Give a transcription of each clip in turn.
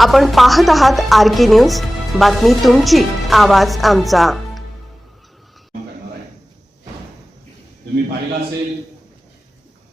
आपण पाहत आहात आर के न्यूज. बातमी तुमची आवाज आमचा. करणार आहे तुम्ही पाहिलं असेल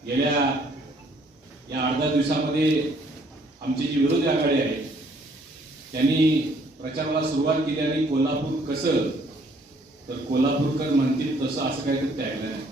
गेल्या या अर्ध्या दिवसामध्ये आमची जी विरोधी आघाडी आहे त्यांनी प्रचाराला सुरुवात केली आणि कोल्हापूर कसं तर कोल्हापूरकर म्हणतील तसं असं काहीतरी टॅगलं नाही.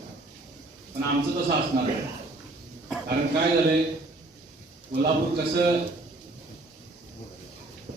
पण आमचं तसं असणार आहे कारण काय झालंय कोल्हापूर कसं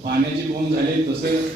पाण्याची बोंब झाली तसं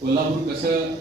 कोल्हापूर कसं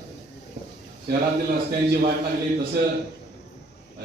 शहरातील रस्त्यांची वाट लागली तसं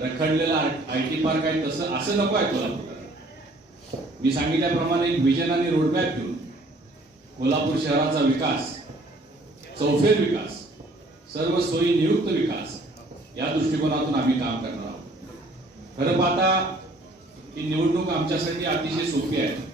रखडलेलं आय टी पार्क आहे तसं असं नको आहे कोल्हापूर. मी सांगितल्याप्रमाणे एक विजन आणि रोडमॅप घेऊन कोल्हापूर शहराचा विकास चौफेर विकास सर्व सोयी नियुक्त विकास या दृष्टिकोनातून आम्ही काम करणार आहोत. खरं पाहता ही निवडणूक आमच्यासाठी अतिशय सोपी आहे.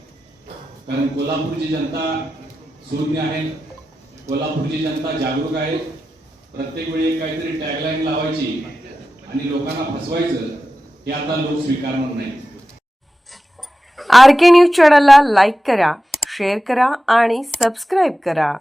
कारण कोल्हापूरची जनता सुज्ञ आहे. कोल्हापूरची जनता जागरूक आहे. प्रत्येक वेळी एक काहीतरी टॅगलाईन लावायची आणि लोकांना फसवायचं हे आता लोक स्वीकारणार नाही आर के न्यूज चॅनलला लाईक करा शेअर करा आणि सबस्क्राईब करा.